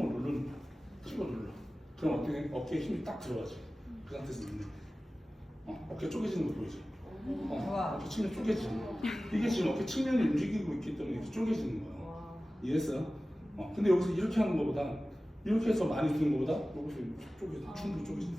턱을 누르는 거야. 집어 눌러. 그럼 어깨, 어깨에 힘이 딱 들어가지. 그 상태에서 눌러. 어, 어깨 쪼개지는 거 보이죠? 어. 어깨 측면 쪼개지는 거. 이게 지금 어깨 측면이 움직이고 있기 때문에 이렇게 쪼개지는 거야. 와. 이해했어요? 어, 근데 여기서 이렇게 하는 것보다 이렇게 해서 많이 드는 것보다 여기서 이렇게 쪼개져 충분히 쪼개지는.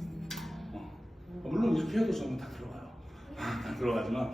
어. 어, 물론 이렇게 해도 저는 다 들어가요. 다 들어가지만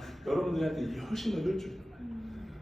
때 이게 훨씬 더 효율적이란 말이에요.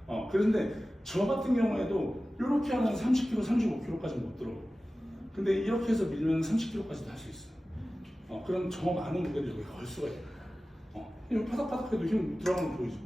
어, 그런데 저 같은 경우에도 이렇게 하면 30kg, 35kg까지 못 들어. 근데 이렇게 해서 밀면 30kg까지도 할 수 있어요. 어, 그럼 저 많은 무게를 여기 걸 수가 있어요. 어, 파닥파닥해도 힘 들어가는 거 보이죠?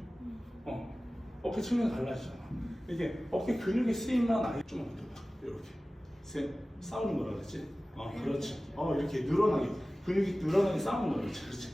어, 어깨 측면이 달라지잖아. 이게 어깨 근육의 쓰임만 좀만 더 봐. 이렇게. 세, 싸우는 거라 그랬지? 어, 그렇지. 어, 이렇게 늘어나게. 근육이 늘어나게 싸우는 거라 그랬지. 그렇지.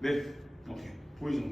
넷. 오케이. 보이죠?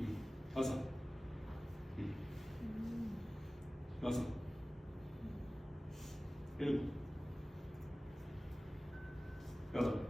음. 다섯. 여섯. 일곱. 여덟.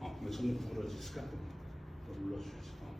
어, 근데 점점 구부러지 스카트. 더 눌러줘야지. 어.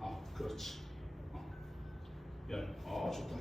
아, 그렇지. 어. 열. 어, 좋다.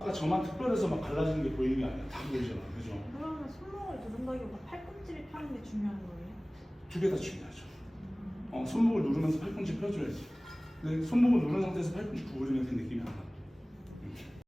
아까 저만 특별해서 막 갈라지는 게 보이는 게 아니라 다 보이잖아. 그죠? 그러면 손목을 누른다기보다 팔꿈치를 펴는 게 중요한 거예요? 두 개 다 중요하죠. 어, 손목을 누르면서 팔꿈치 펴줘야지. 근데 손목을 누른 상태에서 팔꿈치 구부리면 그 느낌이 안 나.